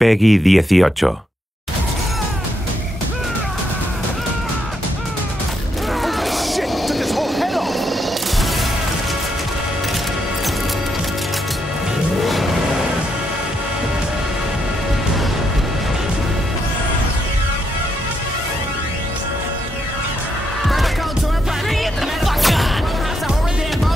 Peggy 18.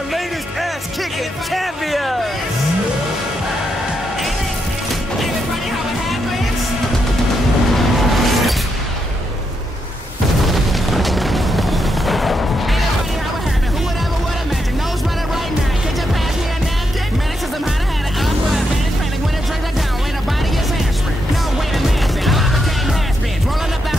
Our latest ass kicking champion.